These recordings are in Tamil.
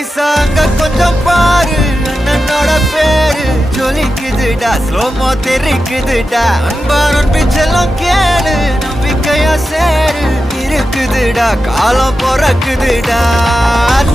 சாங்க கொஞ்சம் பாரு அண்ணனோட பேரு. ஜொலிக்குதுடா ஸ்லோமோ தெரிக்குதுடா. அன்பான பிச்செல்லாம் கேளு நம்பிக்கையா சேரு. இருக்குதுடா காலம் பிறக்குதுடா.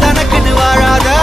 தனக்குன்னு வாழாதா.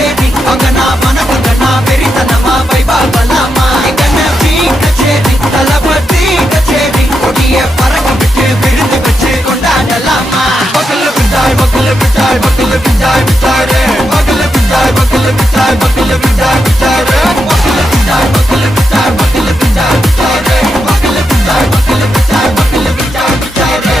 बकल बिठाए बकल बिठाए बिठाए रे बकल बिठाए बकल बिठाए बकल बिठाए बिठाए रे बकल बिठाए बकल बिठाए बकल बिठाए बिठाए रे बकल बिठाए बकल बिठाए बकल बिठाए बिठाए रे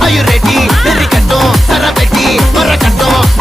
Are you ready?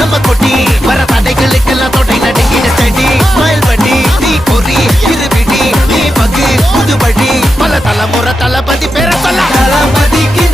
நம்ம கொட்டி. வர தடைகளுக்கெல்லாம் தொடை நடுங்கிட steady. Smile பண்ணி, நீ பொறி, இருவிடி, நீ பகு, புதுபடி. பல தலைமுறை தளபதி பேர சொல்ல. தளபதிக்கு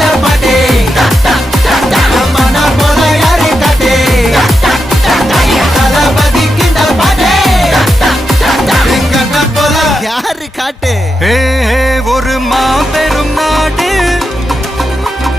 யாரு காட்டே? ஒரு மாபெரும் நாடு.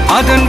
அதன்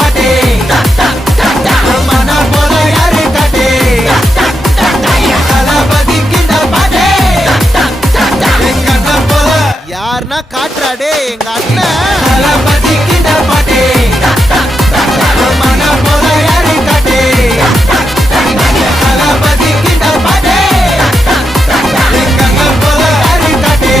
போல யாரு காட்டே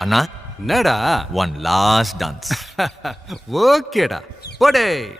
அண்ணா. என்னடா? ஒன் லாஸ்ட் டான்ஸ் ஓகேடா. போடே.